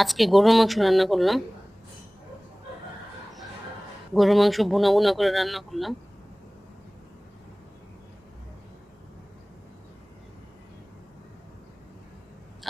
আজকে গরুর মাংস রান্না করলাম। গরুর মাংস বোনা বোনা করে রান্না করলাম।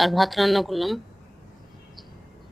আর ভাত রান্না করলাম।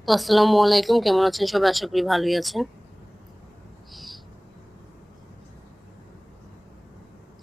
তো আসসালামু আলাইকুম, কেমন আছেন সবাই? আশা করি ভালোই আছেন।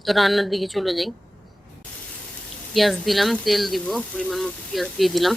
তো রান্নার দিকে চলে যাই। পেঁয়াজ দিলাম, তেল দিব, পরিমাণ মতো পেঁয়াজ দিয়ে দিলাম।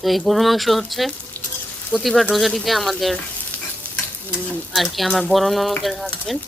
তো এই গরুর মাংস হচ্ছে। প্রতিবার রোজারিতে আমাদের আর কি আমার বড় ননদের হাজবেন্ড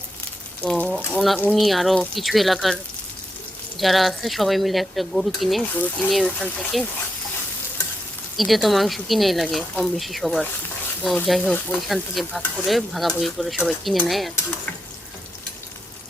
তো ওনা, উনি আরও কিছু এলাকার যারা আছে, সবাই মিলে একটা গরু কিনে গরু কিনে ওখান থেকে ঈদে তো মাংস কিনেই লাগে কম বেশি সবার। তো যাই হোক, ওইখান থেকে ভাগ করে, ভাগাভাগি করে সবাই কিনে নেয় আর কি।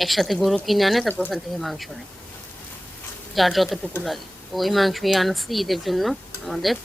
একসাথে গরু কিনে আনে, তারপর ওখান থেকে মাংস নেয়। যার যতটুকু লাগে। তো ওই মাংসই আনছি ঈদের জন্য আমাদের।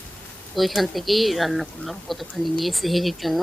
ওইখান থেকেই রান্না করলাম কতখানি নিয়ে সেহেরির জন্য।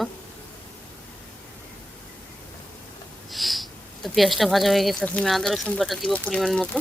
তো পেঁয়াজটা ভাজা হয়ে গেছে আমি আদা, রসুন বাটা দিব পরিমাণ মতো।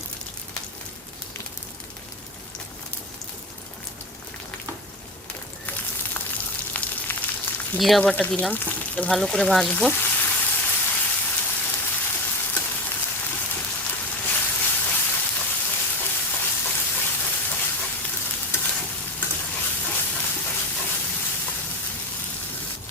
জিরা বাটা দিলাম ভালো করে ভাজবো।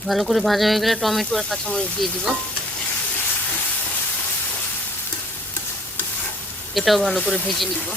ভালো করে ভাজা হয়ে গেলে টমেটো আর কাঁচামরিচ দিয়ে দিব। এটাও ভালো করে ভেজে নিব।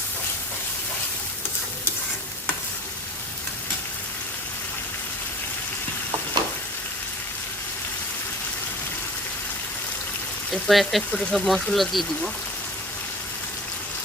এরপর একটা এক করে সব মশলা দিয়ে দিব।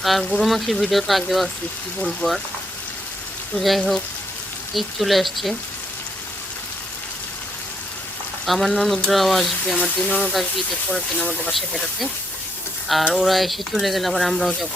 আর গুঁড়ো মাংসের ভিডিও তো আগেও আছে কী বলব আর। তো যাই হোক, ঈদ চলে আসছে। আমার ননদরাও আসবে, আমার দুই ননদ আসবে ঈদের পরের দিন আমাদের বাসায় বেড়াতে আর ওরা এসে চলে গেলে আবার আমরাও যাব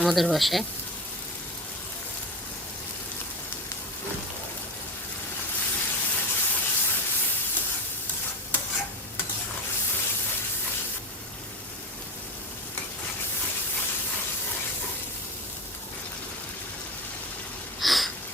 আমাদের বাসায়।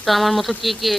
তো আমার মতো কে কে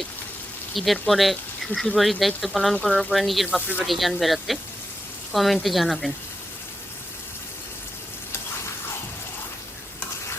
ঈদের পরে শ্বশুর বাড়ির দায়িত্ব পালন করার পরে নিজের বাপের বাড়ি যান বেড়াতে, কমেন্টে জানাবেন।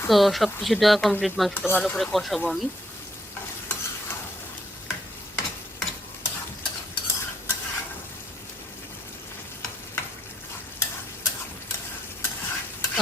তো সব কিছু দেওয়া কমপ্লিট মাংসটা ভালো করে কষাবো আমি।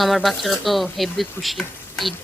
আমার বাচ্চারা তো হেভি খুশি, ঈদ,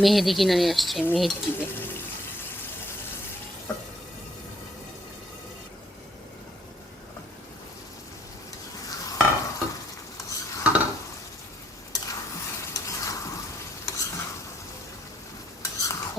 মেহেদি কিনে নিয়ে আসছে, মেহেদি দিবে।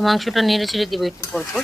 মাংসটা নেড়ে ছেড়ে দিব একটু পর পর।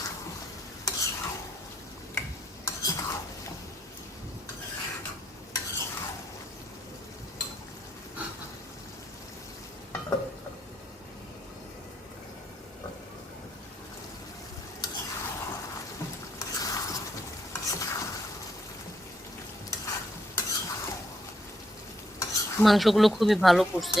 মাংসগুলো খুবই ভালো করছে।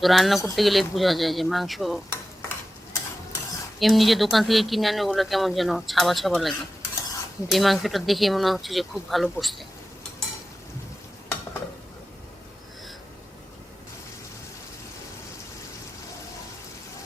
তো রান্না করতে গেলে বোঝা যায় যে মাংস এমনি যে দোকান থেকে কিনে আনে ওগুলো কেমন যেন ছাবা ছাবা লাগে। কিন্তু এই মাংসটা দেখে মনে হচ্ছে যে খুব ভালো পড়ছে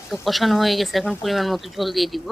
তো কষানো হয়ে গেছে, এখন পরিমাণ মতো ঝোল দিয়ে দিব।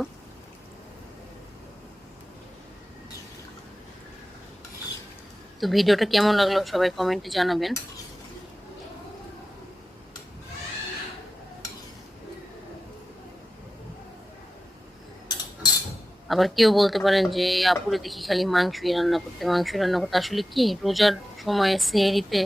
তো ভিডিওটা কেমন লাগল সবাই কমেন্টে জানাবেন। আবার কেউ বলতে পারেন যে আপুরে দেখি খালি মাংসই রান্না করতে মাংস রান্না করতে। আসলে কি? রোজার সময় সেহরিতে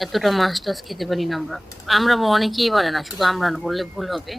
এতটা মাছ টাছ খেতে পারি না আমরা। আমরা অনেকেই পারে না, শুধু আমরা না, বললে ভুল হবে।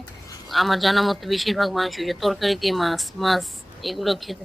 আমার জানা মতো বেশিরভাগ মানুষ যে তরকারি দিয়ে মাছ মাছ এগুলো খেতে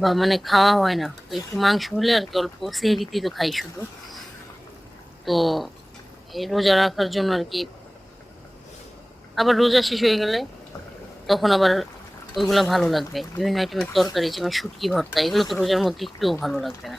বা মানে খাওয়া হয় না। তো একটু মাংস হলে আর কি অল্প সেহরিতেই তো খাই শুধু। তো এই রোজা রাখার জন্য আর কি আবার রোজা শেষ হয়ে গেলে তখন আবার ওইগুলো ভালো লাগবে। বিভিন্ন আইটেমের তরকারি, যেমন শুটকি ভর্তা, এগুলো তো রোজার মধ্যে একটুও ভালো লাগবে না।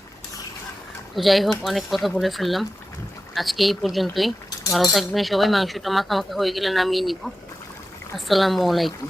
তো যাই হোক, অনেক কথা বলে ফেললাম। আজকে এই পর্যন্তই। ভালো থাকবেন সবাই। মাংসটা মাথা হয়ে গেলে নামিয়ে নিব। আসসালামু আলাইকুম।